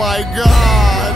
my god.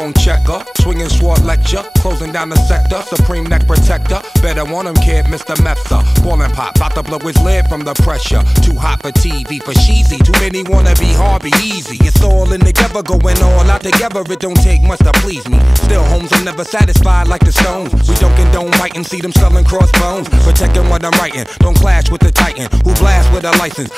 Microphone checker, swinging sword lecture, closing down the sector, supreme neck protector. Better want him, kid, Mr. Mepsa. Ballin' pop, about to blow his lid from the pressure. Too hot for TV, for cheesy. Too many wanna be hard, be easy. It's all in together, going all out together. It don't take much to please me. Still, homes are never satisfied like the stones. We don't condone writing, see them selling crossbones. Protecting what I'm writing, don't clash with the titan who blast with a license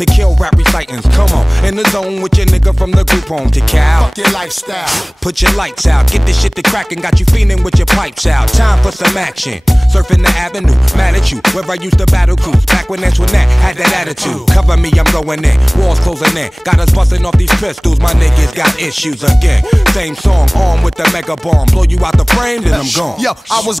to kill rap recitants. Come on, in the zone with your nigga from the group home to Cal. Fuck your lifestyle. Put your lights out, get this shit to crackin', got you feeling with your pipes out. Time for some action. Surfing the avenue, mad at you, where I used to battle cruise. Back when Antoinette had that attitude. Cover me, I'm going in. Walls closing in. Got us busting off these pistols, my niggas got issues again. Same song, armed with the mega bomb. Blow you out the frame, then I'm gone. Yo, I was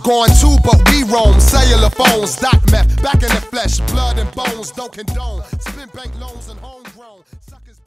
going too, but we roam. Cellular phones, dot meth, back in the flesh, blood and bones, don't condone. Spin bank loans and homegrown. Suckers